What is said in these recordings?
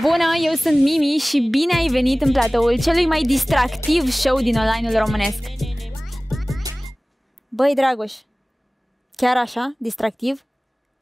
Bună, eu sunt Mimi și bine ai venit în platoul celui mai distractiv show din online-ul românesc. Băi, Dragoș, chiar așa, distractiv?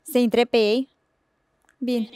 Se întreb pe ei? Bine.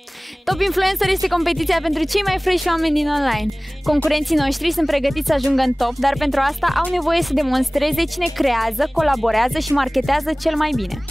Top Influencer este competiția pentru cei mai fresh oameni din online. Concurenții noștri sunt pregătiți să ajungă în top, dar pentru asta au nevoie să demonstreze cine creează, colaborează și marketează cel mai bine.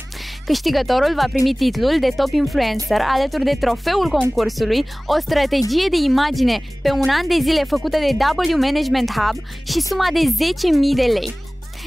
Câștigătorul va primi titlul de top influencer alături de trofeul concursului, o strategie de imagine pe un an de zile făcută de W Management Hub și suma de 10.000 de lei.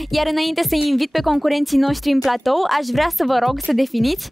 Iar înainte să invit pe concurenții noștri în platou, aș vrea să vă rog să definiți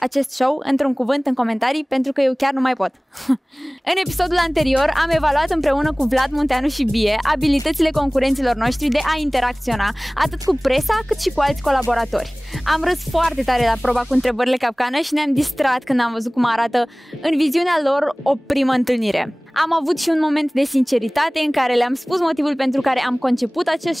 acest show într-un cuvânt în comentarii pentru că eu chiar nu mai pot. în episodul anterior am evaluat împreună cu Vlad Munteanu și Bie abilitățile concurenților noștri de a interacționa atât cu presa cât și cu alți colaboratori. Am râs foarte tare la proba cu întrebările capcană și ne-am distrat când am văzut cum arată în viziunea lor o primă întâlnire. Am avut și un moment de sinceritate în care le-am spus motivul pentru care am conceput acest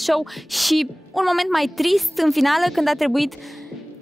show și un moment mai trist în finală când a trebuit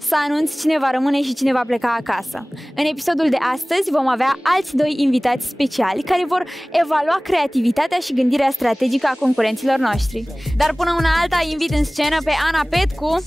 să anunț cine va rămâne și cine va pleca acasă. În episodul de astăzi vom avea alți doi invitați speciali care vor evalua creativitatea și gândirea strategică a concurenților noștri. Dar până una alta invit în scenă pe Ana Petcu,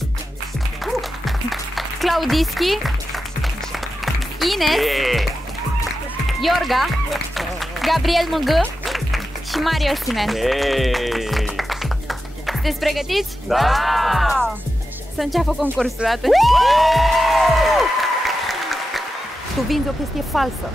Claudischi, Ines, Iorga, Gabriel Mângă și Mario Simen. Sunteți pregătiți? Da! da! Să înceapă concursul atunci. Tu vinzi o chestie falsă.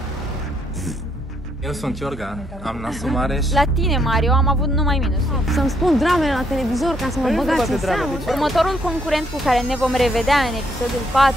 Eu sunt Iorga, am nasul mare și... La tine, Mario, am avut numai minus. Să-mi spun drame la televizor ca să mă băgați în seamă. Următorul concurent cu care ne vom revedea în episodul 4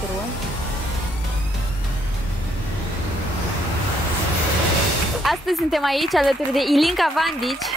Astăzi suntem aici alături de Ilinca Vandici.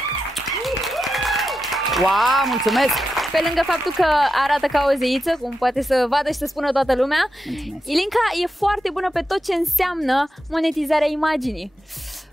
Wow, mulțumesc! Pe lângă faptul că arată ca o zeiță, cum poate să vadă și să spună toată lumea, Mulțumesc. Ilinca e foarte bună pe tot ce înseamnă monetizarea imaginii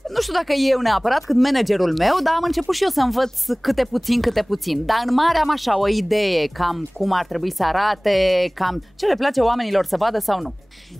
nu știu dacă eu neapărat, cât managerul meu, dar am început și eu să învăț câte puțin, câte puțin. Dar în mare am așa o idee cam cum ar trebui să arate, cam ce le place oamenilor să vadă sau nu.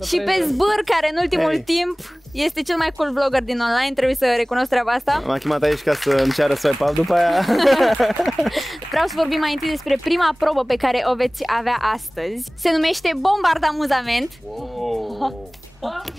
Și pe Zbâr, care în ultimul hey. timp este cel mai cool vlogger din online, trebuie să recunosc treaba asta. M-am chemat aici ca să îmi ceară swipe up după aia. Vreau să vorbim mai întâi despre prima probă pe care o veți avea astăzi. Se numește Bombard Amuzament. Wow.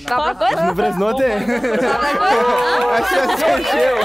V-a plăcut? Nu vreți note? Așa sunt și eu.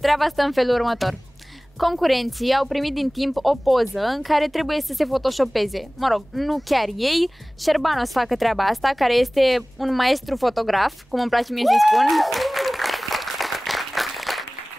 Treaba stă în felul următor. Concurenții au primit din timp o poză în care trebuie să se photoshopeze. Mă rog, nu chiar ei, Șerban o să facă treaba asta, care este un maestru fotograf, cum îmi place mie să-i spun.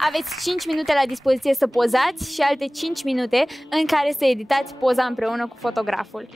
Aveți 5 minute la dispoziție să pozați și alte 5 minute în care să editați poza împreună cu fotograful.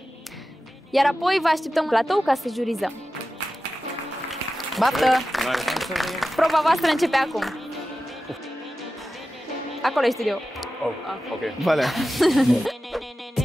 Iar apoi vă așteptăm la platou ca să jurizăm. Baftă! Proba voastră începe acum. Acolo e studio. Oh, ok. Vale.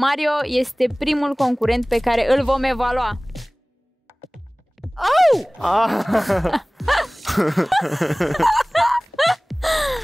Mario este primul concurent pe care îl vom evalua. Au! Ah.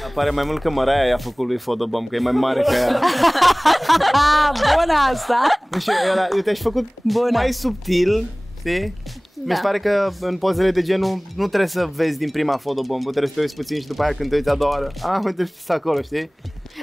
Apare mai mult că Maraia i-a făcut lui Fodobom, că e mai mare ca ea. Bună asta! Nu știu, eu te-aș făcut Bună. mai subtil, știi? Da. Mi se pare că în pozele de genul nu trebuie să vezi din prima fotobombă, trebuie să te uiți puțin și după aia când te uiți a doua oară, ah, uite ce acolo, știi?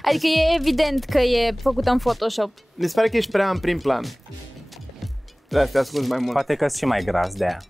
Adică e evident că e făcută în Photoshop. Mi se pare că ești prea în prim plan. Da, te ascunzi mai mult. Poate că și mai gras de aia.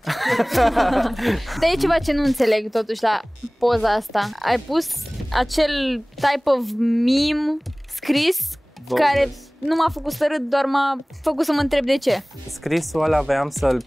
Dar e ceva ce nu înțeleg totuși la poza asta. Ai pus acel type of meme scris Vogless. care nu m-a făcut să râd, doar m-a făcut să mă întreb de ce. Scrisul ăla voiam să-l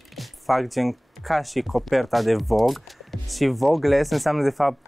fac gen ca și coperta de Vogue și Vogueless înseamnă de fapt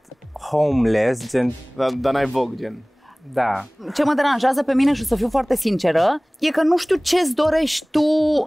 homeless, gen... Dar, dar n-ai Vogue, gen. Da. Ce mă deranjează pe mine și să fiu foarte sinceră, e că nu știu ce-ți dorești tu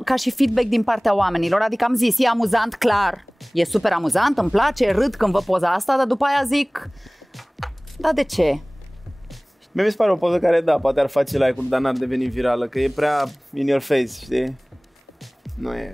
ca și feedback din partea oamenilor. Adică am zis, e amuzant, clar, e super amuzant, îmi place, râd când vă poza asta, dar după aia zic, da de ce? Mie mi se pare o poză care, da, poate ar face like-uri, dar n-ar deveni virală, că e prea in your face, știi? Nu e...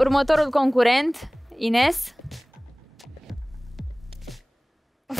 Următorul concurent, Ines.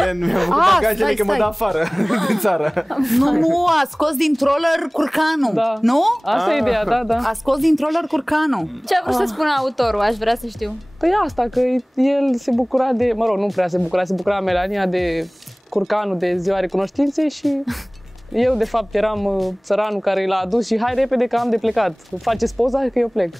Gen, mi-am făcut Ah, bagajele stai, că mă stai. dă afară din țară. Nu, nu, a scos din troller curcanul, Da. nu? Asta e ideea, da, da. A scos din troller curcanul. Ce a vrut să spună autorul? Aș vrea să știu. Păi asta, că el se bucura de, mă rog, nu prea se bucura, se bucura Melania de curcanul de ziua recunoștinței și eu, de fapt, eram uh, țăranul care l-a adus și hai repede că am de plecat. Faceți poza că eu plec.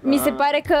Mi Ah. se pare că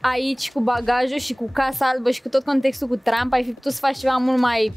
aici cu bagajul și cu casa albă și cu tot contextul cu Trump ai fi putut să faci ceva mult mai...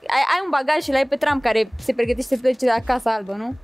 Ai, ai un bagaj și l-ai pe Trump care se pregătește să plece de la casa albă, nu?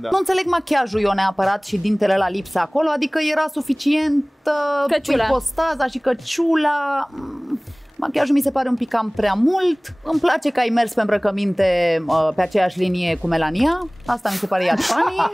Da. Nu înțeleg machiajul eu neapărat și dintele la lipsa acolo, adică era suficient uh, Căciula. ipostaza și căciula. Mm, Machiajul mi se pare un pic cam prea mult. Îmi place că ai mers pe îmbrăcăminte uh, pe aceeași linie cu Melania. Asta mi se pare iar funny.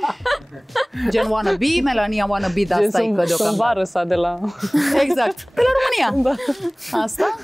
Gen wannabe, Melania wannabe, dar Gen asta e sunt, că sunt deocamdată. vară sa de la... Exact. De la România. da. Asta?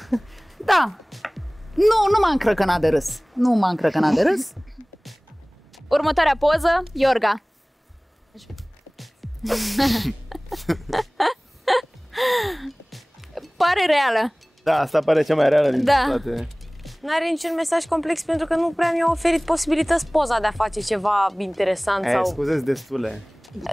Da. Nu, nu m-a încrăcănat de râs. Nu m-a încrăcănat de râs. Următoarea poză, Iorga. Pare reală. Da, asta pare cea mai reală dintre Da. toate. N-are niciun mesaj complex pentru că nu prea mi-a oferit posibilități poza de a face ceva interesant Ai, sau... scuze destule.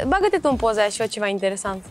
Bagă-te tu în poza aia și fă ceva interesant.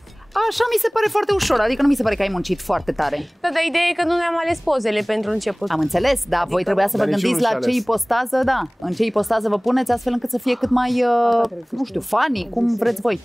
Așa mi se pare foarte ușor, adică nu mi se pare că ai muncit foarte tare. Da, dar ideea e că nu ne-am ales pozele pentru început. Am înțeles, dar voi trebuia să vă Dar niciunul gândiți la și-a ce ales. ipostază, da, în ce ipostază vă puneți astfel încât să fie cât mai, uh, nu știu, funny, cum vreți voi.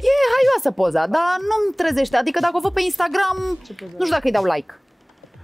E haioasă poza, dar nu-mi trezește, adică dacă o văd pe Instagram, nu știu dacă îi dau like.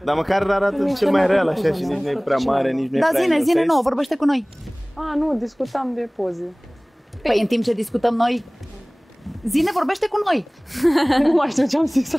Dar măcar arată cel mai real așa și nici nu e prea mare, nici nu e Dar prea zine, in your zine face. nouă, vorbește cu noi. A, nu, discutam de poze. Păi în timp ce discutăm noi, zine, vorbește cu noi. nu mai știu ce am zis.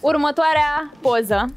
Următoarea poză,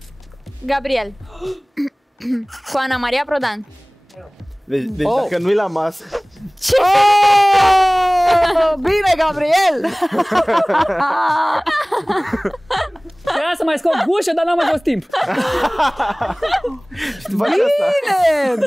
Gabriel. Cu Ana Maria Prodan. Deci, deci Oh. dacă nu-i la masă, Ce? Oh, bine, Gabriel! Trebuia să mai scot gușă, dar n-am mai fost timp. și tu faci asta. Bine,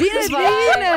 bine, bine!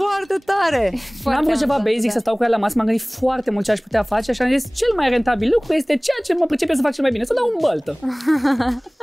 Foarte tare! N-am vrut ceva basic să stau cu el la masă, m-am gândit foarte mult ce aș putea face și am zis cel mai rentabil lucru este ceea ce mă pricepe să fac cel mai bine, să dau un băltă.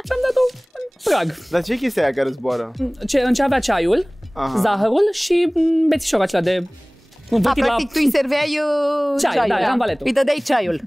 și am dat-o în prag. Dar ce e chestia aia care zboară? Ce, în ce avea ceaiul, Aha. zahărul și m, bețișorul acela de A, învârtit la... practic tu îi serveai uh, Ceai, ceaiul. da, eram valetul. Îi dădeai ceaiul.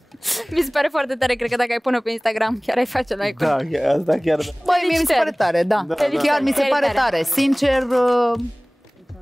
Mi se pare foarte tare, cred că dacă ai pune pe Instagram, chiar ai face like Da, chiar- asta chiar da. Băi, mie mi se pare tare, da. Da, Chiar mi se Chiar pare tare. tare. Sincer, uh,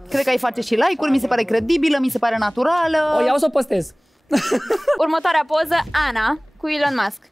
cred că ai face și like-uri, mi se pare credibilă, mi se pare naturală. O iau să o postez. Următoarea poză, Ana cu Elon Musk.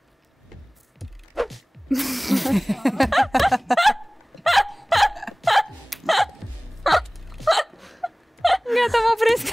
Gata, mă opresc.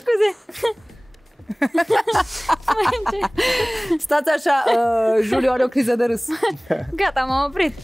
Scuze. Mai încet. Stați așa, uh, Juliu are o criză de râs. Gata, m-am oprit.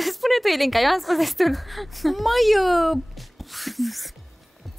Spune tu, Ilinca, eu am spus destul. Mai, uh,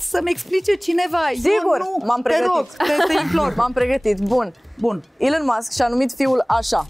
să-mi explice cineva. Sigur, eu nu, m-am Te pregătit. rog, te, te implor. M-am pregătit. Bun. Bun. Elon Musk și-a numit fiul așa.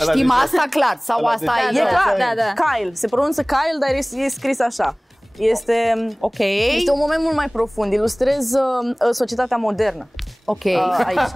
Ăla Știm deja- asta clar, sau Ăla asta deja- e... E Da, clar. da, da. Kyle. Se pronunță Kyle, dar e, e scris așa. Este, Ok, este un moment mult mai profund. Ilustrez uh, societatea modernă ok, uh, aici.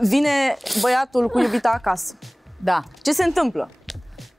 Vine băiatul cu iubita acasă. da. Ce se întâmplă?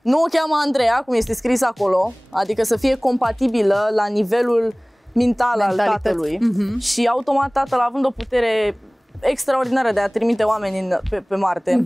Nu o cheamă Andreea, cum este scris acolo, adică să fie compatibilă la nivelul mental al Mentalități. tatălui și automat tatăl având o putere extraordinară de a trimite oameni în, pe, pe Marte,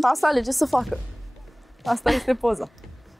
asta alege să facă. Asta este poza.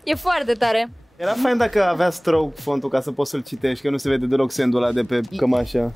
E foarte tare. Era fain dacă avea stroke fontul ca să poți să-l citești, că nu se vede deloc sendul ăla de pe cămașă.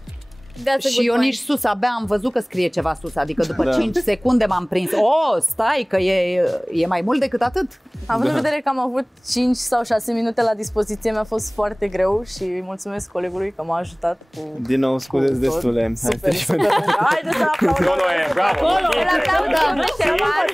That's a Și good eu point. nici sus, abia am văzut că scrie ceva sus, adică după Da. 5 secunde m-am prins. Oh, stai, că e, e mai mult decât atât. Având în vedere că am avut 5 sau 6 minute la dispoziție, mi-a fost foarte greu și îi mulțumesc colegului că m-a ajutat cu... Din nou, scuze cu tot. destule. Hai să Super, trecem. super. Haideți să aplaudăm! Nu, nu, e, bravo! Îl aplaudăm.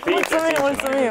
Mulțumim, mulțumim!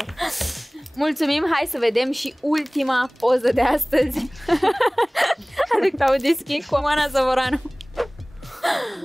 Mulțumim, hai să vedem și ultima poză de astăzi. Adică Claudischi cu Oana Zăvoranu.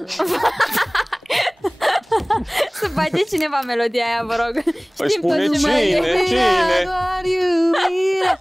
să face cineva melodia aia, vă rog. Îi spune toți ce mai cine, e. cine Doar iubire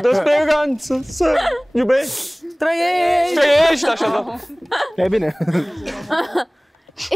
Dă speranță să iubești trăiești. Trăiești așa, da E bine.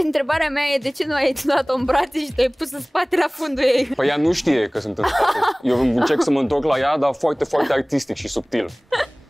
Întrebarea mea e de ce nu ai luat-o în brațe și te-ai pus în spate la fundul ei? Păi ea nu știe că sunt în spate Eu încerc să mă întorc la ea, dar foarte, foarte artistic și subtil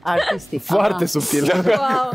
Artistic. Foarte Aha. subtil. Wow.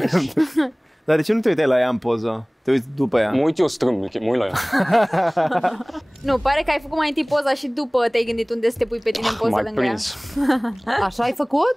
Dar de ce nu te uitai la ea în poză? Te uiți după ea. Mă uit eu strâmb, mă uit la ea Nu, pare că ai făcut mai întâi poza și după te-ai gândit unde să te pui pe tine în poză Mai lângă ea. prins Așa ai făcut?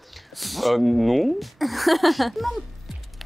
uh, Nu?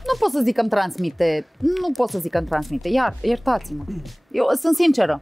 Nu pot să zic că îmi transmite. Nu pot să zic că îmi transmite. Iar, iertați-mă. Eu sunt sinceră.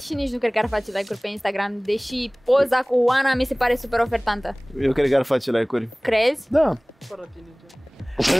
Și nici nu cred că ar face like-uri pe Instagram, deși poza cu Oana mi se pare super ofertantă. Eu cred că ar face like-uri. Crezi? Da. Cred că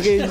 e...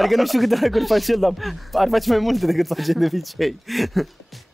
Adică nu știu câte like-uri face el, dar ar face mai multe decât face de obicei.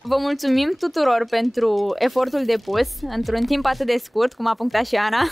Vă mulțumim tuturor pentru efortul depus într-un timp atât de scurt, cum a punctat și Ana.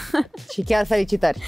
Și chiar felicitări.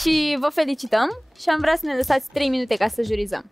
și vă felicităm și am vrea să ne lăsați 3 minute ca să jurizăm.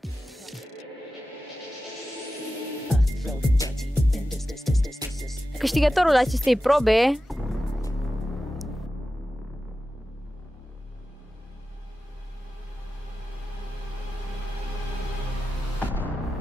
Câștigătorul acestei probe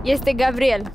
este Gabriel.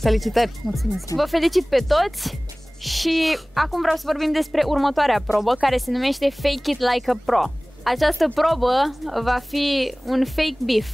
Felicitări. Mulțumesc. Vă felicit pe toți și acum vreau să vorbim despre următoarea probă care se numește Fake It Like a Pro. Această probă va fi un fake beef.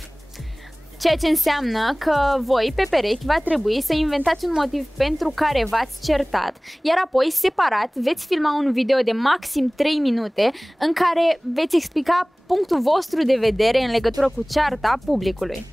Ceea ce înseamnă că voi, pe perechi, va trebui să inventați un motiv pentru care v-ați certat, iar apoi, separat, veți filma un video de maxim 3 minute în care veți explica punctul vostru de vedere în legătură cu cearta publicului.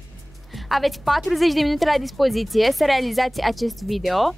Aveți 40 de minute la dispoziție să realizați acest video,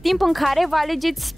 timp în care vă alegeți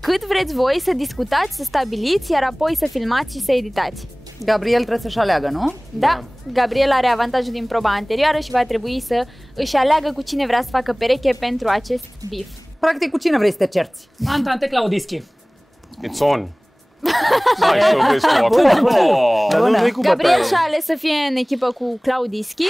cât vreți voi să discutați, să stabiliți, iar apoi să filmați și să editați. Gabriel trebuie să-și aleagă, nu? Da, Gabriel are avantajul din proba anterioară și va trebui să își aleagă cu cine vrea să facă pereche pentru acest beef. Practic, cu cine vrei să te cerți? Antante Claudischi. It's on Hai să vezi tu acum Oh. Dar nu, nu cu Gabriel bătaie. și-a ales să fie în echipă cu Claudischi,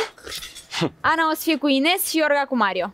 Ana o să fie cu Ines și Iorga cu Mario.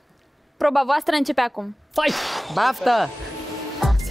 Proba voastră începe acum. Fight! Baftă!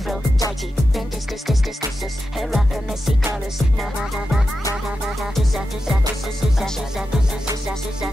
Aphrodite, then discuss, discuss, discuss, discuss. Her rock, her messy colors. Na ha ha ha ha ha ha. Do za, do za, do za, do za, do za, do za, do za, do za.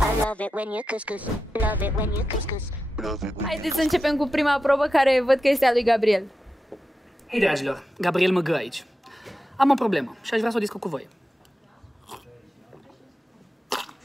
I love it when you cuss, cuss. Love it when you cuss, cuss. Haideți să începem cu prima probă care văd că este a lui Gabriel. Hei, dragilor, Gabriel Măgă aici. Am o problemă și aș vrea să o discut cu voi.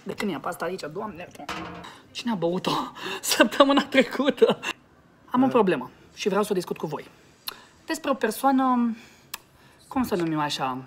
De când e apa asta aici, doamne? Cine a băut-o săptămâna trecută? Am o problemă și vreau să o discut cu voi. Despre o persoană, cum să numim așa,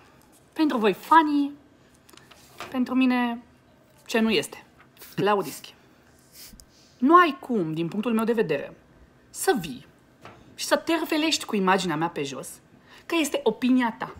pentru voi funny, pentru mine ce nu este. Claudischi. Nu ai cum, din punctul meu de vedere, să vii și să tervelești cu imaginea mea pe jos că este opinia ta.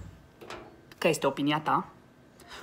Că este opinia ta?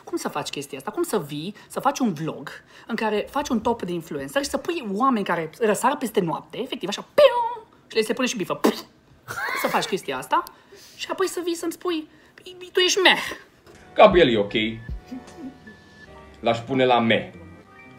Cum să faci chestia asta? Cum să vii, să faci un vlog în care faci un top de influencer și să pui oameni care răsar peste noapte, efectiv așa, piu, și le se pune și bifă. Puf. Cum să faci chestia asta? Și apoi să vii să-mi spui, "Păi, tu ești meh. Gabriel e ok. L-aș pune la me.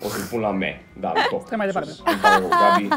O să-l pun la me. Da, la top. Stai mai departe. Sus. Îmi pare rău, Gabi.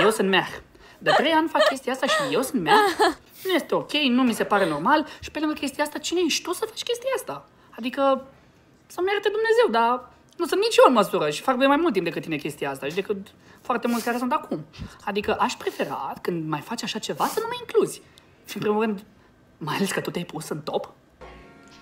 Eu sunt meh. De trei ani fac chestia asta și eu sunt meh. Nu este ok, nu mi se pare normal și pe lângă chestia asta, cine ești tu să faci chestia asta? Adică să-mi ierte Dumnezeu, dar nu sunt nici eu în măsură și fac de mai mult timp decât tine chestia asta și decât foarte mulți care sunt acum. Adică aș prefera, când mai faci așa ceva, să nu mă incluzi. Și în primul rând, mai ales că tu te-ai pus în top,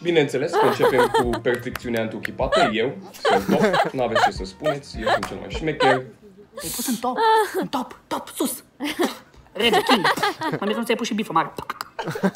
Bineînțeles că începem cu perfecțiunea întruchipată. Eu sunt top. Nu aveți ce să spuneți. Eu sunt cel mai șmecher. te-ai pus în top, în top, top, sus. Rege, king. Mai bine nu ți-ai pus și bifă mare.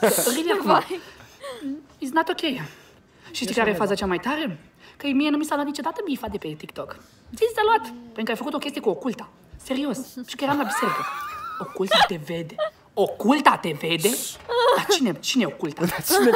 Really acum. It's not ok. Și știi care e faza cea mai tare? Că mie nu mi s-a luat niciodată bifa de pe TikTok. Ți s-a luat, pentru că ai făcut o chestie cu oculta. Serios. Și că eram la biserică. Oculta te vede. Oculta te vede? Dar cine, cine e oculta? cine?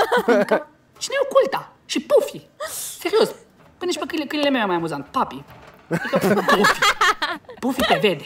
cine e oculta? Și pufi. Serios. Până și pe câinele, câinele meu e mai amuzant. Papi. Adică pufi. Pufi te vede.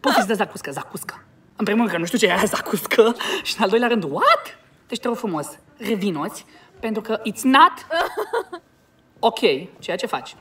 Pufi îți dă zacuscă, zacuscă. În primul rând că nu știu ce e aia zacuscă. Și în al doilea rând, what? Deci te rog frumos, revinoți, pentru că it's not ok ceea ce faci.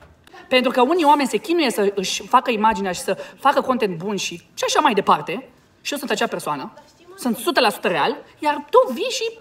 Pentru că unii oameni se chinuie să își facă imaginea și să facă content bun și, și așa mai departe. Și eu sunt acea persoană. Sunt 100% real, iar tu vii și...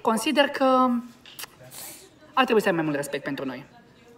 Consider că ar trebui să ai mai mult respect pentru noi.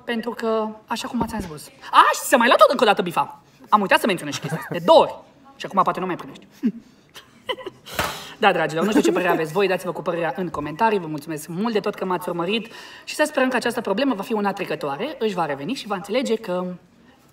Pentru că, așa cum ați spus. A, și să mai luat tot încă o dată bifa. Am uitat să menționez și chestia asta. De două ori. Și acum poate nu mai primești. Da, dragilor, nu știu ce părere aveți voi, dați-vă cu părerea în comentarii. Vă mulțumesc mult de tot că m-ați urmărit și să sperăm că această problemă va fi una trecătoare, își va reveni și va înțelege că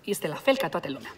este la fel ca toată lumea.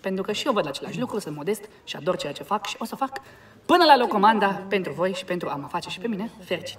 Pentru că și eu văd același lucru, sunt modest și ador ceea ce fac și o să fac până la locomanda pentru voi și pentru a mă face și pe mine fericit.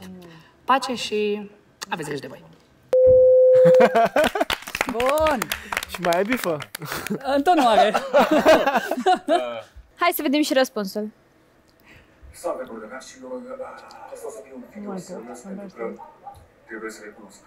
Pace și aveți grijă de voi. Bun! Și mai ai bifă? Anton nu are. Hai să vedem și răspunsul. Salve, brădănașilor! Asta o să fie un video serios pentru că trebuie să recunosc.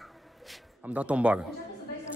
Am dat-o în bară.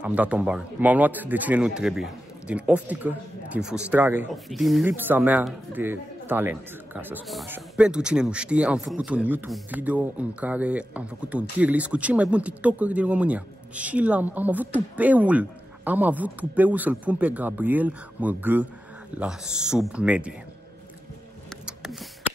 Am dat-o în bară. M-am luat de cine nu trebuie. Din oftică, din frustrare, din lipsa mea de talent, ca să spun așa. Pentru cine nu știe, am făcut un YouTube video în care am făcut un tier list cu cei mai buni TikTokeri din România. Și l-am, am avut tupeul, am avut tupeul să-l pun pe Gabriel MG la sub medie.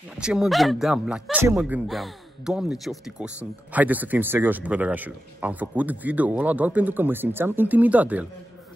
La ce mă gândeam? La ce mă gândeam? Doamne, ce ofticos sunt. Haideți să fim serioși, brădărașilor. Am făcut video ăla doar pentru că mă simțeam intimidat de el.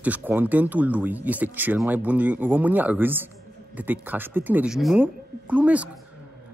Deci contentul lui este cel mai bun din România. Râzi de te cași pe tine. Deci nu glumesc.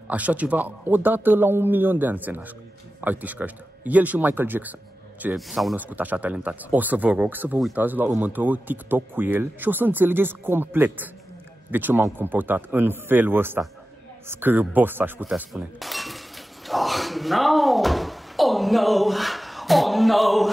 Așa ceva odată la un milion de ani se nasc artiști ca ăștia. El și Michael Jackson ce s-au născut așa talentați. O să vă rog să vă uitați la următorul TikTok cu el și o să înțelegeți complet de ce m-am comportat în felul ăsta. Scârbos, aș putea spune. No! Oh no! Oh no!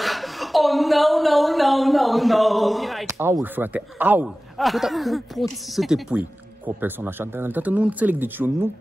Oh no, no, no, no, no! Aur, frate, aur! Bă, dar cum poți să te pui cu o persoană așa talentată? Nu înțeleg, deci eu nu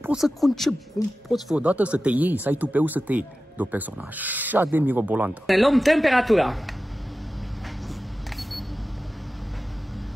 pot să concep cum poți vreodată să te iei, să ai tupeu să te iei de o persoană așa de mirobolantă. Ne luăm temperatura.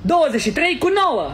23 cu 9.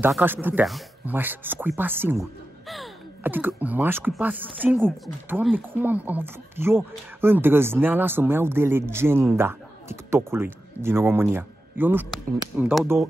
Dacă aș putea, m-aș scuipa singur. Adică m-aș scuipa singur. Doamne, cum am, am avut eu îndrăzneala să mă iau de legenda TikTok-ului din România. Eu nu știu, îmi, îmi dau două,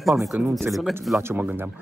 5-6 palme, că nu înțeleg la ce mă gândeam.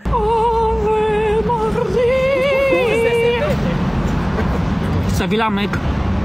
Să vii la Mac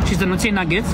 și să nu ții nuggets,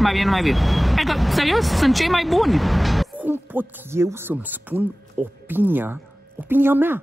mai bine nu mai vii. Adică, serios, sunt cei mai buni. Cum pot eu să-mi spun opinia, opinia mea?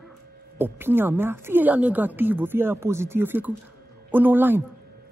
Opinia mea, fie ea negativă, fie ea pozitivă, fie că în online.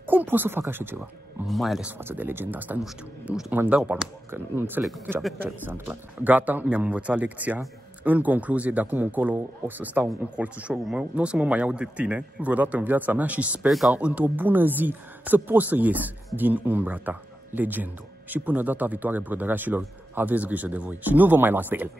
Cum pot să fac așa ceva? Mai ales față de legenda asta, nu știu. Nu știu, mai dau o palmă, că nu înțeleg ce, ce s-a întâmplat. Gata, mi-am învățat lecția. În concluzie, de acum încolo o să stau în colțușorul meu, nu o să mă mai iau de tine vreodată în viața mea și sper ca într-o bună zi să pot să ies din umbra ta, legendo. Și până data viitoare, brădărașilor, aveți grijă de voi și nu vă mai luați de el.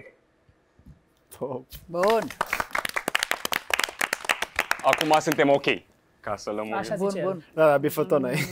Bun. Acum suntem ok. Ca să lămurim. Așa Bun, zice bun. Da, da, bifăton ai.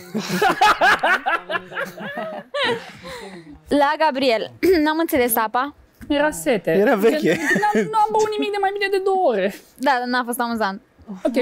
La Gabriel, n-am înțeles apa. Era sete. Era veche. N-am, n-am băut nimic de mai bine de două ore. Da, n-a fost amuzant. Ok.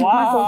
Wow!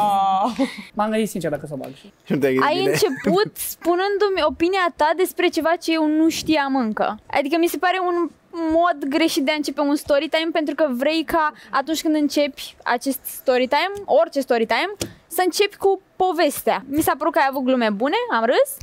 M-am gândit sincer dacă să o bag. Și nu te-ai gândit Ai bine. început spunându-mi opinia ta despre ceva ce eu nu știam încă. Adică mi se pare un mod greșit de a începe un story time pentru că vrei ca atunci când începi acest story time, orice story time, să începi cu povestea. Mi s-a părut că ai avut glume bune, am râs.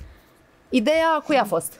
Ideea cui a fost?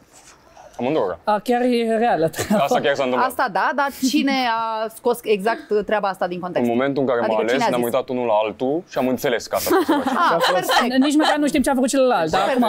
Amândouă. A, chiar e reală treaba. Asta chiar s-a întâmplat. Asta da, dar cine a scos exact treaba asta din În context? momentul în care Adică m-am cine ales, a ne-am zis? uitat unul la altul și am înțeles că asta trebuie să facem. Ah, perfect. Nici măcar nu știm ce a făcut celălalt, dar acum...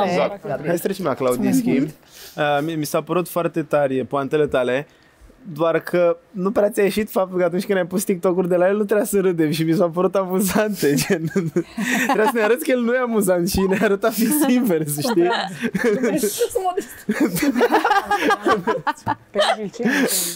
Perfect. Hai să trecem la Claudiu, în schimb. Uh, mi- mi s-a părut foarte tare poantele tale. Doar că nu prea ți-a ieșit faptul că atunci când ai pus TikTok-uri de la el nu trebuia să râdem și mi s-a părut amuzante. Gen, trebuia să ne arăți că el nu e amuzant și ne arăta fix invers, știi?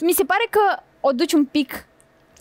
Mi se pare că o duci un pic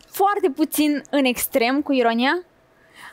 foarte puțin în extrem cu ironia.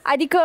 Adică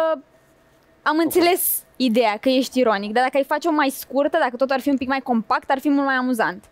am înțeles ideea că ești ironic, dar dacă ai face-o mai scurtă, dacă tot ar fi un pic mai compact, ar fi mult mai amuzant.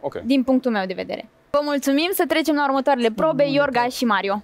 Ok. Din punctul meu de vedere. Vă mulțumim să trecem la următoarele probe, Iorga și Mario.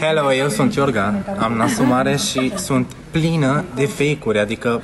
Hello, eu sunt Iorga, am nasul mare și sunt plină de fake-uri, adică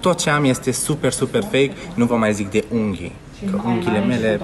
tot ce am este super, super fake, nu vă mai zic de unghii, că unghiile mele,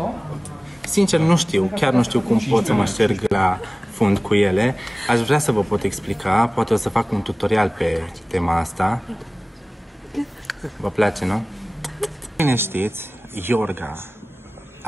sincer nu știu, chiar nu știu cum pot să mă șterg la fund cu ele. Aș vrea să vă pot explica, poate o să fac un tutorial pe tema asta. Vă place, nu? Bine știți, Iorga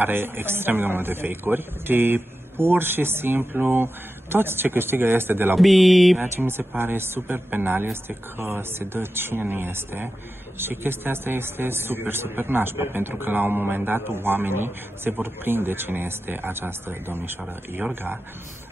are extrem de multe fake-uri și pur și simplu tot ce câștigă este de la Beep. Ceea ce mi se pare super penal este că se dă cine nu este și chestia asta este super, super nașpa, pentru că la un moment dat oamenii se vor prinde cine este această domnișoară Iorga.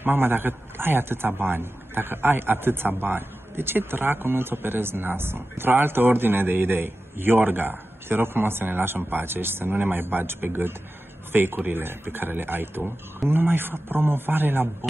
Mama, dacă ai atâția bani, dacă ai atâția bani, de ce dracu nu-ți operezi nasul? Într-o altă ordine de idei, Iorga, te rog frumos să ne lași în pace și să nu ne mai bagi pe gât fake-urile pe care le ai tu. Nu mai fă promovare la bă.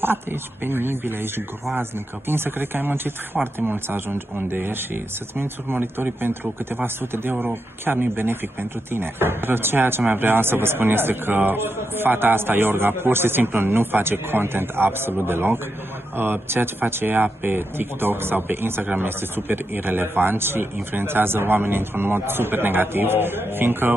Fată, ești penibilă, ești groaznică. Tin să cred că ai muncit foarte mult să ajungi unde ești și să-ți minți urmăritorii pentru câteva sute de euro chiar nu-i benefic pentru tine. Dar ceea ce mai vreau să vă spun este că fata asta, Iorga, pur și simplu nu face content absolut deloc. Uh, ceea ce face ea pe TikTok sau pe Instagram este super irelevant și influențează oamenii într-un mod super negativ, fiindcă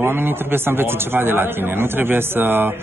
oamenii trebuie să învețe ceva de la tine, nu trebuie să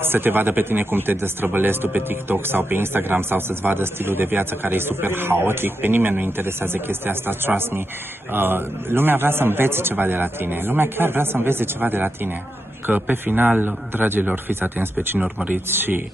să te vadă pe tine cum te destrăbălezi tu pe TikTok sau pe Instagram sau să-ți vadă stilul de viață care e super haotic. Pe nimeni nu interesează chestia asta, trust me. Uh, lumea vrea să învețe ceva de la tine. Lumea chiar vrea să învețe ceva de la tine. Că pe final, dragilor, fiți atenți pe cine urmăriți și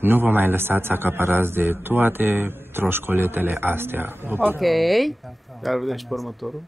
nu vă mai lăsați acaparați de toate troșcoletele astea. Vă pup. Ok. Iar vedem și pe următorul.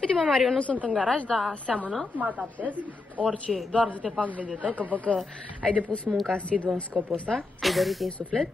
Uite mă, Mario, nu sunt în garaj, dar seamănă, mă adaptez. Orice, doar să te fac vedetă, că văd că ai depus munca asiduă în scopul ăsta, ți-ai dorit în suflet.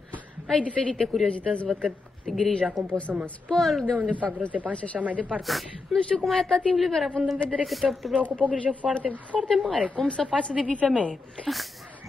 Ai diferite curiozități, văd că te griji acum pot să mă spăl, de unde fac rost de bani și așa mai departe. Nu știu cum ai atâta timp liber, având în vedere că te preocupă o grijă foarte, foarte mare. Cum să faci să devii femeie?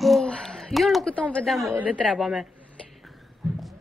Oh, eu în locul tău îmi vedeam uh, de treaba mea.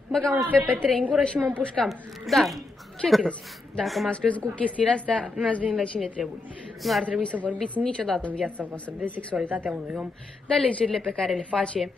Băgam un FP3 în gură și mă împușcam. Dar, ce crezi? Dacă m-ați crezut cu chestiile astea, nu ați venit la cine trebuie. Nu ar trebui să vorbiți niciodată în viața voastră de sexualitatea unui om, de alegerile pe care le face,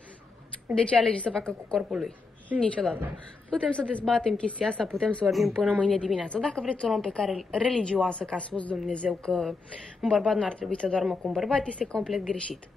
de ce alege să facă cu corpul lui. Niciodată. Putem să dezbatem chestia asta, putem să vorbim până mâine dimineață. Dacă vreți o luăm pe care religioasă, că a spus Dumnezeu că un bărbat nu ar trebui să doarmă cu un bărbat, este complet greșit.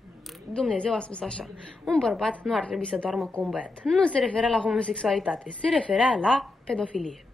Dumnezeu a spus așa, un bărbat nu ar trebui să doarmă cu un băiat. Nu se referea la homosexualitate, se referea la pedofilie.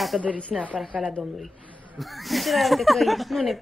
Dacă doriți neapărat calea Domnului. În celelalte căi, nu ne...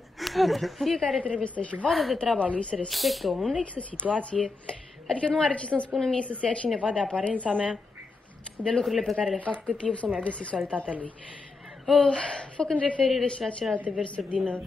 Fiecare trebuie să-și vadă de treaba lui, să respecte omul, nu există situație. Adică nu are ce să-mi spună mie să se ia cineva de aparența mea, de lucrurile pe care le fac, cât eu să-mi aibă sexualitatea lui. Uh, făcând referire și la celelalte versuri din uh,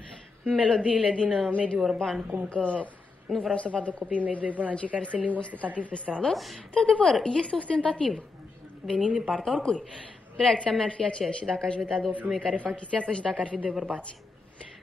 melodiile din uh, mediul urban, cum că nu vreau să vadă copiii mei doi bolnavi care se ling ostentativ pe stradă, de adevăr, este ostentativ, venind din partea oricui. Reacția mea ar fi aceeași dacă aș vedea două femei care fac chestia asta și dacă ar fi doi bărbați.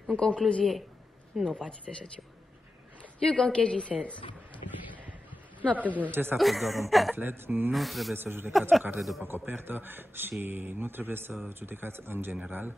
În concluzie, nu faceți așa ceva. You gonna catch this hands. Noapte bună. Acesta a fost doar un pamflet, nu trebuie să judecați o carte după copertă și nu trebuie să judecați în general.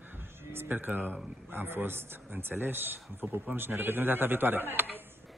Sper că am fost înțeleși, vă pupăm și ne revedem data viitoare.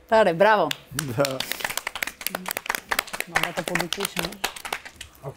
Tare, bravo! Da. M-am dat publication.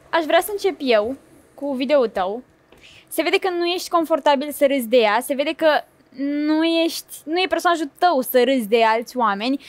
Aș vrea să încep eu cu videoul tău. Se vede că nu ești confortabil să râzi de ea, se vede că nu ești, nu e personajul tău să râzi de alți oameni.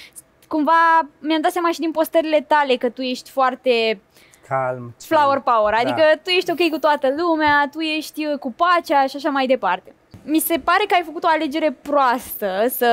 Cumva mi-am dat seama și din postările tale că tu ești foarte Calm. flower power, adică Da. tu ești ok cu toată lumea, tu ești uh, cu pacea și așa mai departe. Mi se pare că ai făcut o alegere proastă să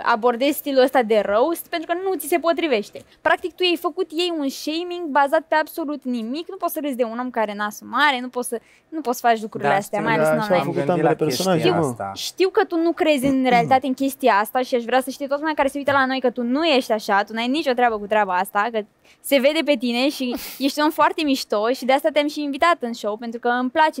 abordezi stilul ăsta de roast pentru că nu ți se potrivește. Practic tu ai făcut ei un shaming bazat pe absolut nimic, nu poți să râzi de un om care n-a mare, nu poți să nu poți să faci lucrurile Da, astea, știu, mai ales da, în și au online. făcut ambele personaje, mă. Știu că tu nu crezi în realitate în chestia asta și aș vrea să știe toată lumea care se uită la noi că tu nu ești așa, tu n-ai nicio treabă cu treaba asta, că se vede pe tine și ești un om foarte mișto și de asta te-am și invitat în show, pentru că îmi place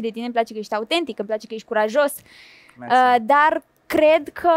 de tine, îmi place că ești autentic, îmi place că ești curajos, uh, dar cred că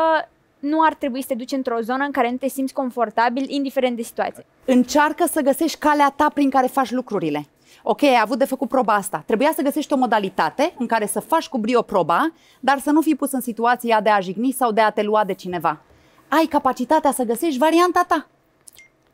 nu ar trebui să te duci într-o zonă în care nu te simți confortabil, indiferent de situație. Încearcă să găsești calea ta prin care faci lucrurile. Ok, ai avut de făcut proba asta. Trebuia să găsești o modalitate în care să faci cu brio proba, dar să nu fii pus în situația de a jigni sau de a te lua de cineva. Ai capacitatea să găsești varianta ta.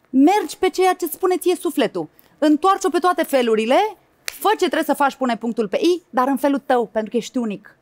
Mergi pe ceea ce îți spune ție sufletul. Întoarce-o pe toate felurile, fă ce trebuie să faci, pune punctul pe I, dar în felul tău, pentru că ești unic.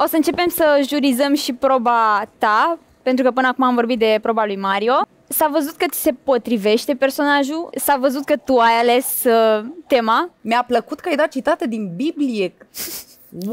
O să începem să jurizăm și proba ta, pentru că până acum am vorbit de proba lui Mario. S-a văzut că ți se potrivește personajul, s-a văzut că tu ai ales uh, tema. Mi-a plăcut că ai dat citate din Biblie.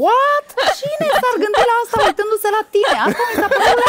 What? Cine s-ar gândi la asta uitându-se la tine? Asta mi s-a părut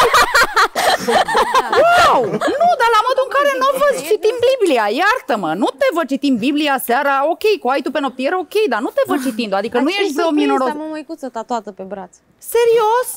Wow! Nu, dar la modul în care nu vă citim Biblia, iartă-mă, nu te vă citim Biblia seara, ok, cu ai tu pe noptieră, ok, dar nu te vă citim, adică nu ești o minoros. Am o măicuță tatuată pe braț. Serios?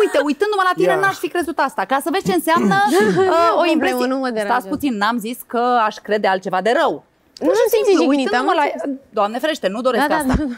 Uite, uitându-mă la tine, Ia. n-aș fi crezut asta. Ca să vezi ce înseamnă uh, o Problemă, impresie. nu mă deranjează. Stați puțin, n-am zis că aș crede altceva de rău. Pur Nu și simți simplu, jignită, uitându-mă am la... înțeles. Doamne ferește, nu doresc Da, da, asta. da, da.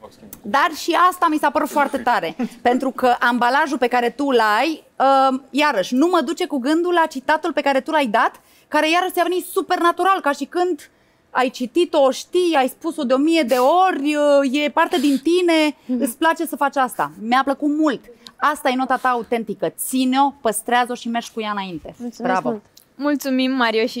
Dar și asta mi s-a părut foarte tare. pentru că ambalajul pe care tu l-ai, uh, iarăși, nu mă duce cu gândul la citatul pe care tu l-ai dat, care iarăși ți-a venit super natural, ca și când ai citit-o, o știi, ai spus-o de o mie de ori, uh, e parte din tine, îți place să faci asta. Mi-a plăcut mult. Asta e nota ta autentică. Ține-o, păstrează-o și mergi cu ea înainte. Bravo! mult. Mulțumim, Mario și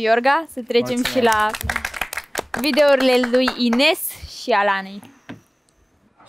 Iorga. Să trecem Mulțumesc. și la videourile lui Ines și Alanei.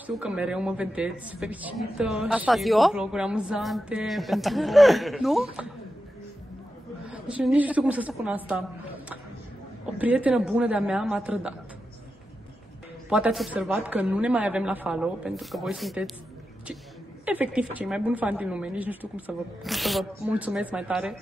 Știu că mereu mă vedeți fericită Asta și zi eu? cu vloguri amuzante pentru voi. Nu? Deci nici nu știu cum să spun asta. O prietenă bună de-a mea m-a trădat. Poate ați observat că nu ne mai avem la follow pentru că voi sunteți ci, efectiv cei mai buni fani din lume. Nici nu știu cum să vă, cum să vă mulțumesc mai tare.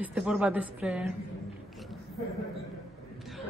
Este vorba despre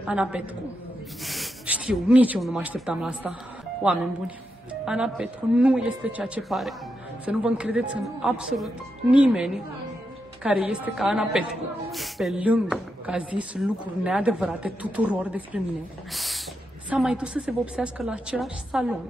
Ana Petcu. Știu, nici eu nu mă așteptam la asta. Oameni buni, Ana Petru nu este ceea ce pare. Să nu vă încredeți în absolut nimeni care este ca Ana Petru. Pe lângă că a zis lucruri neadevărate tuturor despre mine, s-a mai dus să se vopsească la același salon.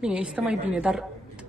Bine, îi stă mai bine, dar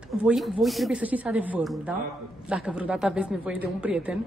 voi, voi trebuie să știți adevărul, da? Dacă vreodată aveți nevoie de un prieten,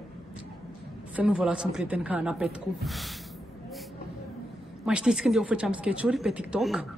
să nu vă luați un prieten ca Ana Petcu. Mai știți când eu făceam sketch-uri pe TikTok?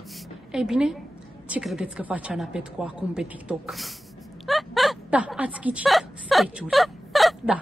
Ei bine, ce credeți că face Ana Petcu acum pe TikTok? Da, ați ghicit. Sketch-uri. Da.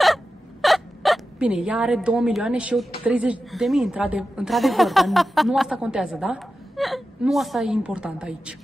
Bine, ea are 2 milioane și eu 30 de mii, într-ade- într-adevăr, dar nu, nu asta contează, da? Nu asta e important aici.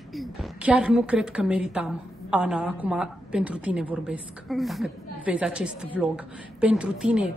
Chiar nu cred că meritam. Ana, acum pentru tine vorbesc, dacă vezi acest vlog. Pentru tine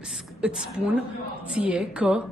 s- îți spun ție că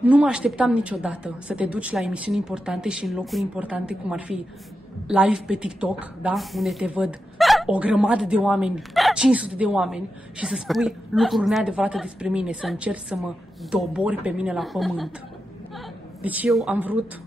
nu mă așteptam niciodată să te duci la emisiuni importante și în locuri importante, cum ar fi live pe TikTok, da? Unde te văd o grămadă de oameni, 500 de oameni și să spui lucruri neadevărate despre mine, să încerci să mă dobori pe mine la pământ. Deci eu am vrut,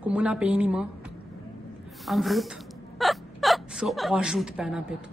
cu mâna pe inimă, am vrut să o ajut pe Ana Petcu.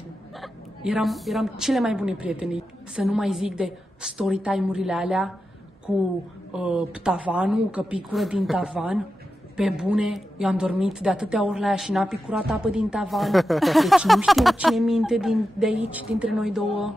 Eram, eram cele mai bune prieteni. Să nu mai zic de story time-urile alea cu uh, tavanul, că picură din tavan. Pe bune, eu am dormit de atâtea ori la ea și n-a picurat apă din tavan. Deci nu știu cine minte din, de aici, dintre noi două.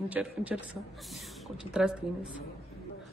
Încerc, încerc să concentrați Ines.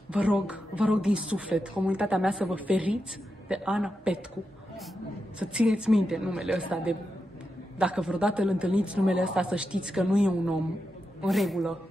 Vă rog, vă rog din suflet, comunitatea mea, să vă feriți de Ana Petcu. Să țineți minte numele ăsta de... Dacă vreodată îl întâlniți numele ăsta, să știți că nu e un om în regulă.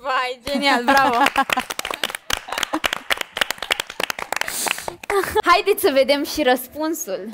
Vai, genial, bravo! Haideți să vedem și răspunsul.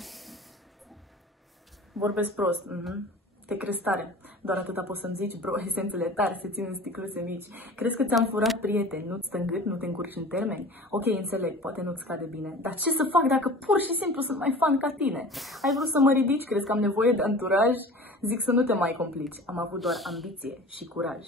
Vorbesc prost. mhm. te crezi tare. Doar atâta poți să-mi zici, bro, esențele tare se țin în sticluțe mici. Crezi că ți-am furat prieteni, nu-ți stă în gât, nu te încurci în termeni? Ok, înțeleg, poate nu-ți cade bine. Dar ce să fac dacă pur și simplu sunt mai fan ca tine? Ai vrut să mă ridici, crezi că am nevoie de anturaj? Zic să nu te mai complici, am avut doar ambiție și curaj.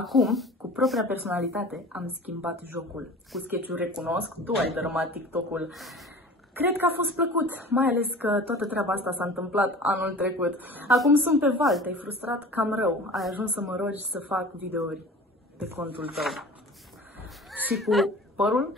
Acum, cu propria personalitate, am schimbat jocul. Cu sketch recunosc, tu ai dărâmat TikTok-ul. Cred că a fost plăcut, mai ales că toată treaba asta s-a întâmplat anul trecut. Acum sunt pe val, te-ai frustrat cam rău. Ai ajuns să mă rogi să fac videouri pe contul tău. Și cu părul,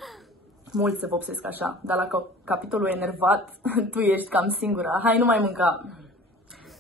mulți se vopsesc așa, dar la cap- capitolul enervat, tu ești cam singura. Hai, nu mai mânca.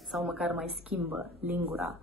Sau măcar mai schimbă lingura.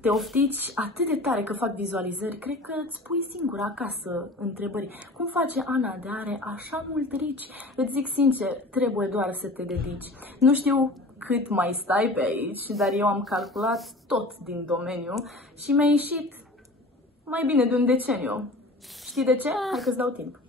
Te oftici atât de tare că fac vizualizări, cred că îți pui singur acasă întrebări. Cum face Ana de are așa mult rici? Îți zic sincer, trebuie doar să te dedici. Nu știu cât mai stai pe aici, dar eu am calculat tot din domeniu și mi-a ieșit mai bine de un deceniu. Știi de ce? Hai că-ți dau timp.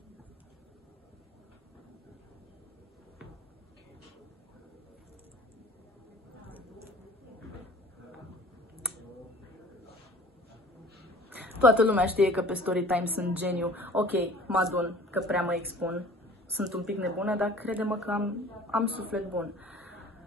Toată lumea știe că pe Storytime sunt geniu. Ok, mă adun că prea mă expun. Sunt un pic nebună, dar crede-mă că am, am suflet bun.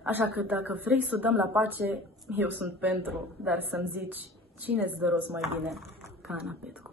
Așa că dacă vrei să o dăm la pace, eu sunt pentru, dar să-mi zici cine îți dă rost mai bine ca Ana Petcu.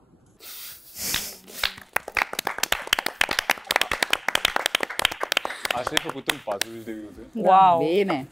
Așa ai făcut în 40 de minute? Wow! Bine!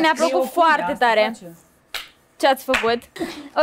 Mi-a plăcut foarte tare ce ați făcut.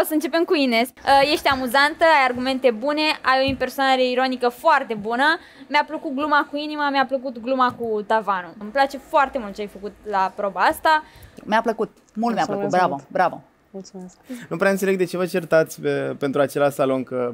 O să începem cu Ines. Uh, Ești amuzantă, ai argumente bune, ai o impersonare ironică foarte bună. Mi-a plăcut gluma cu inima, mi-a plăcut gluma cu tavanul. Îmi place foarte mult ce ai făcut la proba asta. Mi-a plăcut, mult mi-a plăcut, bravo, bravo. Mulțumesc. Nu prea înțeleg de ce vă certați pe, pentru același salon, că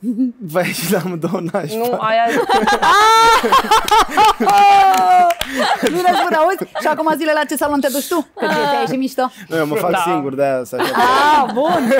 vă ieși la amândouă nașpa. Nu, aia... Bine spune, auzi? Și acum zile la ce salon te duci tu? Că ție ți-a ieșit mișto? Nu, eu mă fac Da. singur, de-aia să așa. Ah, bun!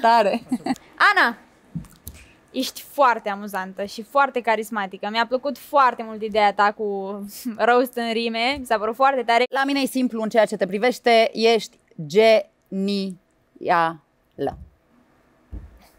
Tare! Ana, ești foarte amuzantă și foarte carismatică. Mi-a plăcut foarte mult ideea ta cu roast în rime, mi s-a părut foarte tare. La mine e simplu în ceea ce te privește, ești genială.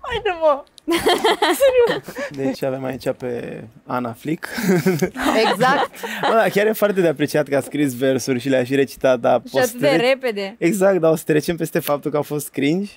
Haide mă! Deci avem aici pe Ana Flick. Exact. Bă, da, chiar e foarte de apreciat că a scris versuri și le-a și recitat, dar Și poți atât să de treci- repede. Exact, dar o să trecem peste faptul că a fost cringe.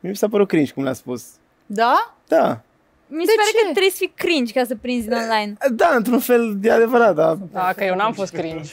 Mie mi s-a părut cringe, cum le-a spus. Da? Da. Mi se pare că trebuie să fii cringe ca să prinzi din online. Da, într-un fel e adevărat, dar Da, că eu n-am fost cringe.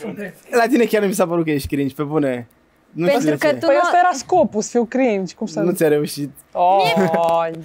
la tine chiar nu mi s-a părut că ești cringe, pe bune. Nu știu de ce. Păi ăsta era scopul, să fiu cringe. Cum să... Nu ți-a reușit. Oh,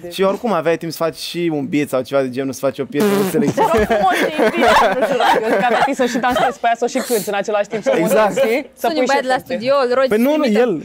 de... Și oricum aveai timp să faci și un beat sau ceva de genul, să faci o piesă, nu înțeleg ce. Nu știu dacă eu zic că avea timp să și dansezi pe aia, să o și cânti în același timp. Să o Exact. montezi, știi? Să Suni pui un băiat și la efecte. studio, îl rogi Păi să nu, nu, trimită- el.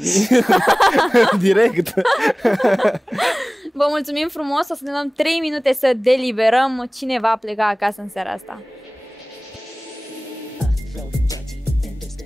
Direct. Vă mulțumim frumos, o să ne dăm 3 minute să deliberăm cine va pleca acasă în seara asta.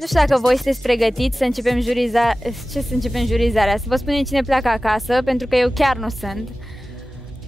Nu știu dacă voi sunteți pregătiți să începem juriza... ce să începem jurizarea, să vă spunem cine pleacă acasă, pentru că eu chiar nu sunt.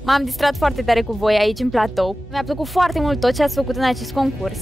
M-am distrat foarte tare cu voi aici în platou. Mi-a plăcut foarte mult tot ce ați făcut în acest concurs.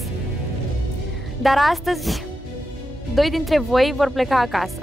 Dar astăzi, doi dintre voi vor pleca acasă.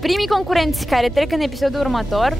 Primii concurenți care trec în episodul următor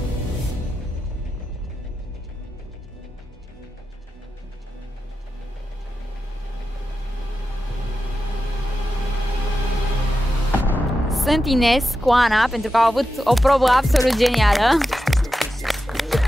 sunt Ines cu Ana, pentru că au avut o probă absolut genială.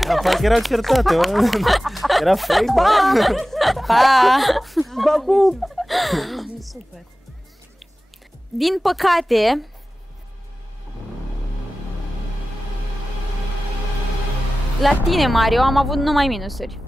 Da, parcă erau certate, mă. Era fake, bă. Pa! Babu! Din păcate, la tine, Mario, am avut numai minusuri.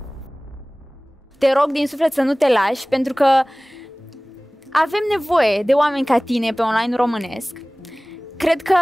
Te rog din suflet să nu te lași, pentru că avem nevoie de oameni ca tine pe online românesc. Cred că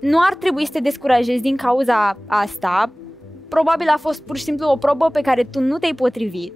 nu ar trebui să te descurajezi din cauza asta. Probabil a fost pur și simplu o probă pe care tu nu te-ai potrivit.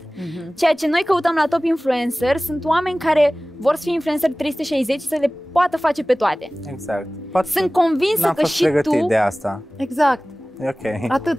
Ceea ce noi căutăm la Top Influencer sunt oameni care vor să fie influencer 360 și să le poată face pe toate. Exact. Poate Sunt convinsă n-am că fost și pregătit tu de asta. Exact. E ok. Atât.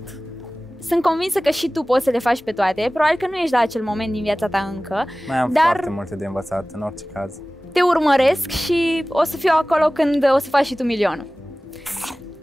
sunt convinsă că și tu poți să le faci pe toate. Probabil că nu ești la acel moment din viața ta încă, Mai am dar foarte multe de învățat, în orice caz. Te urmăresc și o să fiu acolo când o să faci și tu milionul.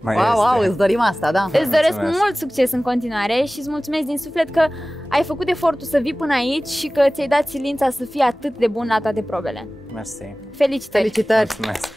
Mai wow, este. wow, îți dorim asta, da. Îți doresc mulțumesc. mult succes în continuare și îți mulțumesc din suflet că ai făcut efortul să vii până aici și că ți-ai dat silința să fii atât de bun la toate probele. Mersi. Felicitări! Felicitări! Mulțumesc!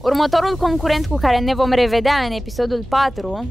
Următorul concurent cu care ne vom revedea în episodul 4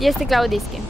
este Claudischi.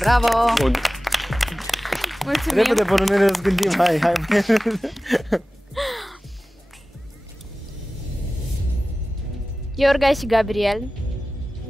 Bravo! Bun. Mulțumim! Repede până ne răzgândim, hai, hai. Iorga și Gabriel,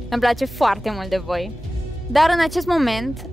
îmi place foarte mult de voi. Dar în acest moment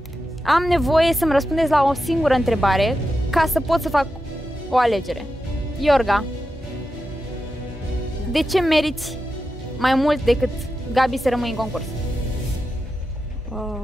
am nevoie să-mi răspundeți la o singură întrebare ca să pot să fac o alegere. Iorga, de ce meriți mai mult decât Gabi să rămâi în concurs? Uh,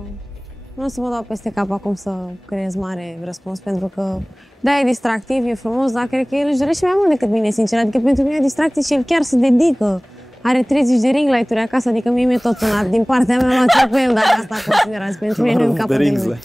nu o să mă dau peste cap acum să creez mare răspuns, pentru că da, e distractiv, e frumos, dar cred că el își dorește mai mult decât mine, sincer. Adică pentru mine e distracție și el chiar se dedică. Are 30 de ring light-uri acasă, adică mie mi-e tot una. Din partea mea luați cu el, dacă asta considerați. Pentru mine nu e capul de mine.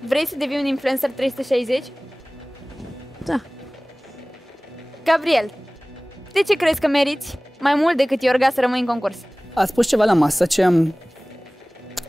Vrei să devii un influencer 360? Da. Gabriel, de ce crezi că meriți mai mult decât Iorga să rămâi în concurs? A spus ceva la masă ce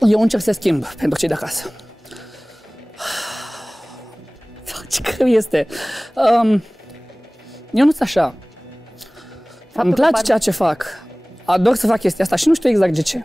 eu încerc să schimb pentru cei de acasă. Ce greu este. Um, eu nu sunt așa. Faptul Îmi place ceea ce fac. Ador să fac chestia asta și nu știu exact de ce.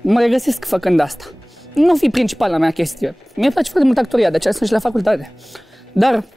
Mă regăsesc făcând asta. Nu fi principala mea chestie. Mie place foarte mult actoria, de aceea sunt și la facultate. Dar...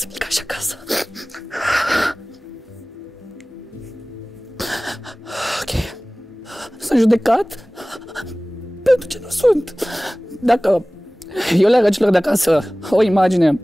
să plec așa acasă. Ok. Sunt judecat pentru ce nu sunt. Dacă eu le arăt celor de acasă o imagine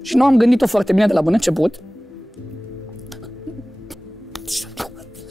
și nu am gândit-o foarte bine de la bun început,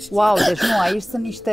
Wow, deci nu, aici sunt niște,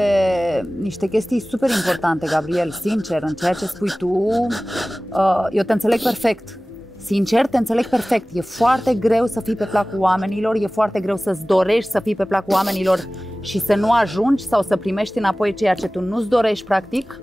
niște chestii super importante, Gabriel, sincer, în ceea ce spui tu, uh, eu te înțeleg perfect. Sincer, te înțeleg perfect. E foarte greu să fii pe placul oamenilor, e foarte greu să-ți dorești să fii pe placul oamenilor și să nu ajungi sau să primești înapoi ceea ce tu nu-ți dorești, practic.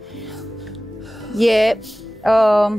E... Uh,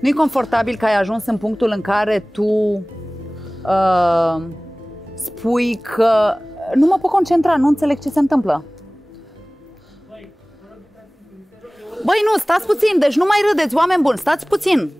nu e confortabil că ai ajuns în punctul în care tu uh, spui că nu mă pot concentra, nu înțeleg ce se întâmplă. Băi, nu, stați puțin, deci nu mai râdeți, oameni buni, stați puțin.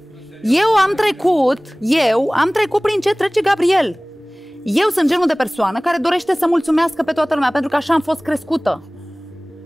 Eu am trecut, eu am trecut prin ce trece Gabriel. Eu sunt genul de persoană care dorește să mulțumească pe toată lumea, pentru că așa am fost crescută.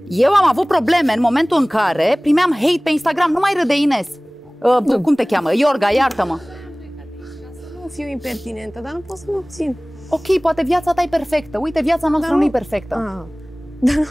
Eu am avut probleme în momentul în care primeam hate pe Instagram. Nu mai râde, Ines. Uh, cum te cheamă? Iorga, iartă-mă. Nu fiu impertinentă, dar nu pot să mă obțin. Ok, poate viața ta e perfectă. Uite, viața noastră nu... nu e perfectă. Ah. Dar nu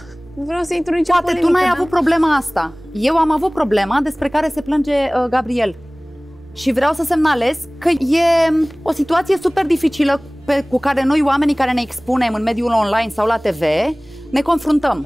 vreau să intru nicio Poate polemică, tu n-ai dar- avut problema asta. Eu am avut problema despre care se plânge uh, Gabriel. Și vreau să semnalez că e o situație super dificilă pe, cu care noi oamenii care ne expunem în mediul online sau la TV ne confruntăm.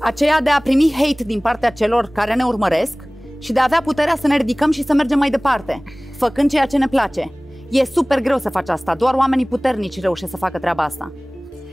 Aceea de a primi hate din partea celor care ne urmăresc și de a avea puterea să ne ridicăm și să mergem mai departe, făcând ceea ce ne place. E super greu să faci asta, doar oamenii puternici reușesc să facă treaba asta.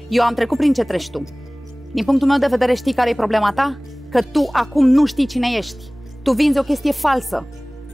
Eu am trecut prin ce treci tu. Din punctul meu de vedere, știi care e problema ta? Că tu acum nu știi cine ești. Tu vinzi o chestie falsă.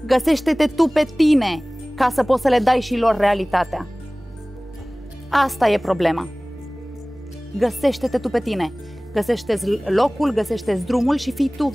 Găsește-te tu pe tine ca să poți să le dai și lor realitatea. Asta e problema. Găsește-te tu pe tine. Găsește-ți locul, găsește-ți drumul și fii tu.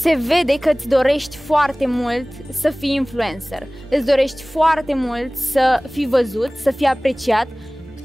se vede că îți dorești foarte mult să fii influencer. Îți dorești foarte mult să fii văzut, să fii apreciat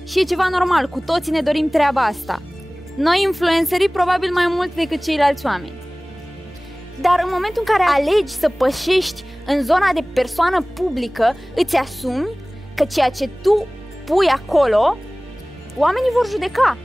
și e ceva normal, cu toții ne dorim treaba asta. Noi, influencerii, probabil mai mult decât ceilalți oameni. Dar în momentul în care alegi să pășești în zona de persoană publică, îți asumi că ceea ce tu pui acolo, oamenii vor judeca.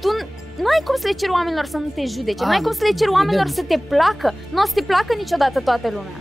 Tu nu ai cum să le ceri oamenilor să nu te judece, nu ai cum să le ceri oamenilor să te placă, nu o să te placă niciodată toată lumea.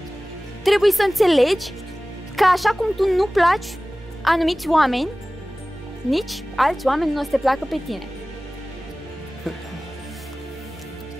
Trebuie să înțelegi că așa cum tu nu placi anumiți oameni, nici alți oameni nu o să te placă pe tine.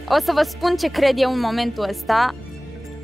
O să vă spun ce cred eu în momentul ăsta.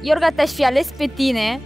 Iorga, te-aș fi ales pe tine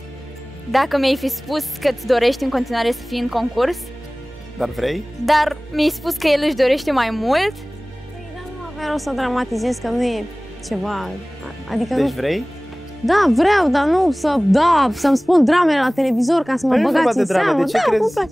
dacă mi-ai fi spus că îți dorești în continuare să fii în concurs, Dar vrei? dar mi-ai spus că el își dorește mai mult. Vreau să dramatizez că nu e ceva... Adică Deci nu... vrei? Da, vreau, dar nu să, da, să-mi spun dramele la televizor ca să mă Păi nu e băgați vorba în de drame, seamă. de ce da, crezi? îmi place.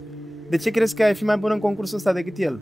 De ce crezi că ai fi mai bun în concursul ăsta decât el?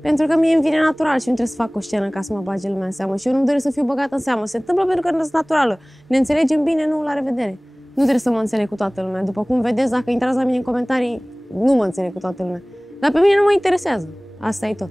Pentru că mie îmi vine natural și nu trebuie să fac o scenă ca să mă bage lumea în seamă. Și eu nu doresc să fiu băgată în seamă. Se întâmplă pentru că nu sunt naturală. Ne înțelegem bine, nu, la revedere. Nu trebuie să mă înțeleg cu toată lumea. După cum vedeți, dacă intrați la mine în comentarii, nu mă înțeleg cu toată lumea. Dar pe mine nu mă interesează. Asta e tot.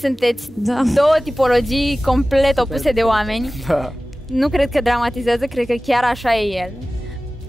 Sunteți da. două tipologii complet opuse de oameni. Da. Nu cred că dramatizează, cred că chiar așa e el.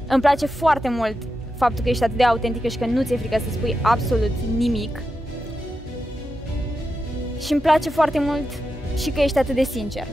Îmi place foarte mult faptul că ești atât de autentică și că nu ți-e frică să spui absolut nimic. Și îmi place foarte mult și că ești atât de sincer.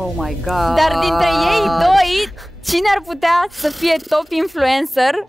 Oh my god. Dar dintre ei doi, cine ar putea să fie top influencer?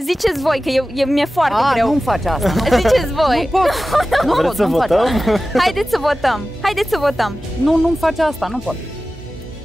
Ziceți voi, că eu, e, mi-e foarte A, greu. nu-mi faci asta. Ziceți voi. Nu pot. Nu Vreți pot, să nu-mi faci votăm? asta. Haideți să votăm. Haideți să votăm. Nu, nu-mi face asta, nu pot.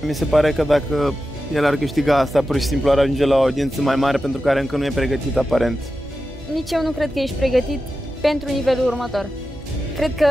Mi se pare că dacă el ar câștiga asta, pur și simplu ar ajunge la o audiență mai mare pentru care încă nu e pregătit aparent. Nici eu nu cred că ești pregătit pentru nivelul următor. Cred că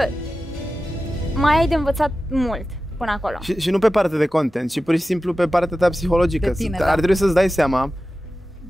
mai ai de învățat mult până acolo. Și, și nu pe partea de content, ci pur și simplu pe partea ta psihologică. De tine, Să- da. Ar trebui să-ți dai seama,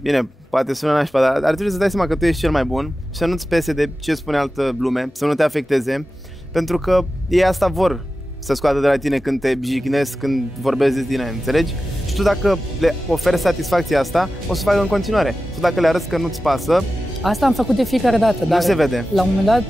bine, poate sună nașpa, dar ar trebui să-ți dai seama că tu ești cel mai bun și să nu-ți pese de ce spune altă lume, să nu te afecteze, pentru că ei asta vor să scoată de la tine când te jignesc, când vorbesc de tine, înțelegi? Și tu dacă le oferi satisfacția asta, o să facă în continuare. Tu dacă le arăți că nu-ți pasă, Asta am făcut de fiecare dată, dar se vede. la un moment dat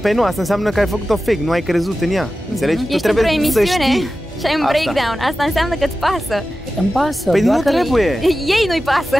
Păi nu, asta înseamnă că ai făcut-o fake, nu ai crezut în ea. Înțelegi? Mhm. Ești într-o să emisiune știi. Și ai un asta. breakdown. Asta înseamnă că îți pasă. îmi pasă. Păi doar nu că- trebuie. Ei nu-i pasă.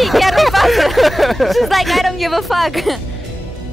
Ei chiar nu-i pasă. She's like, I don't give a fuck.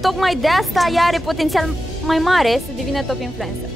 Tocmai de asta ea are potențial mai mare să devină top influencer.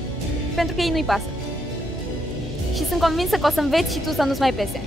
Pentru că ei nu-i pasă. Și sunt convinsă că o să înveți și tu să nu-ți mai pese.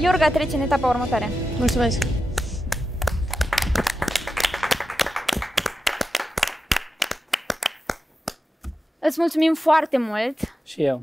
Iorga trece în etapa următoare. Mulțumesc. Îți mulțumim foarte mult. Și eu.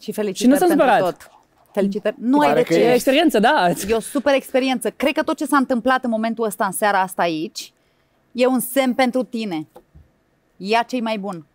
Și felicitări Și nu sunt pentru supărat. tot. Felicitări. Nu Pare ai de că ce. e experiență, da. E o super experiență. Cred că tot ce s-a întâmplat în momentul ăsta, în seara asta aici, e un semn pentru tine. Ia cei mai bun.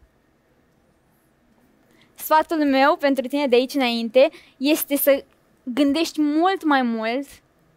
Sfatul meu pentru tine de aici înainte este să gândești mult mai mult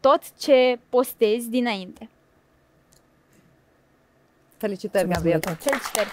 tot ce postezi dinainte. Felicitări, Gabriel. Felicitări!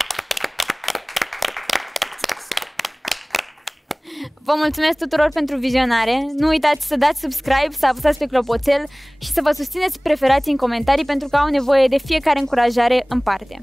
Vă mulțumesc tuturor pentru vizionare. Nu uitați să dați subscribe, să apăsați pe clopoțel și să vă susțineți preferații în comentarii pentru că au nevoie de fiecare încurajare în parte.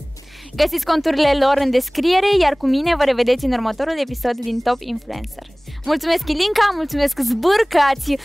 Găsiți conturile lor în descriere, iar cu mine vă revedeți în următorul episod din Top Influencer. Mulțumesc Ilinca, mulțumesc Zbâr că ați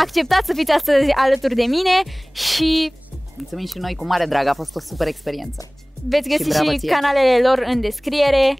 acceptat să fiți astăzi alături de mine și Mulțumim și noi cu mare drag, a fost o super experiență. Veți găsi și, bravo ție. canalele lor în descriere,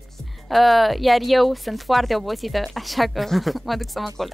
uh, iar eu sunt foarte obosită, așa că mă duc să mă culc.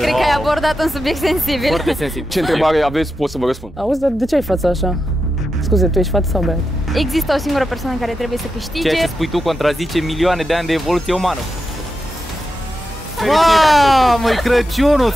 Cred că ai abordat un subiect sensibil. Foarte sensibil. Ce întrebare aveți, pot să vă răspund. Auzi, dar de ce ai fața așa? Scuze, tu ești fată sau băiat? Există o singură persoană care trebuie să câștige. Ceea ce spui tu contrazice milioane de ani de evoluție umană. Mamă, e Crăciunul!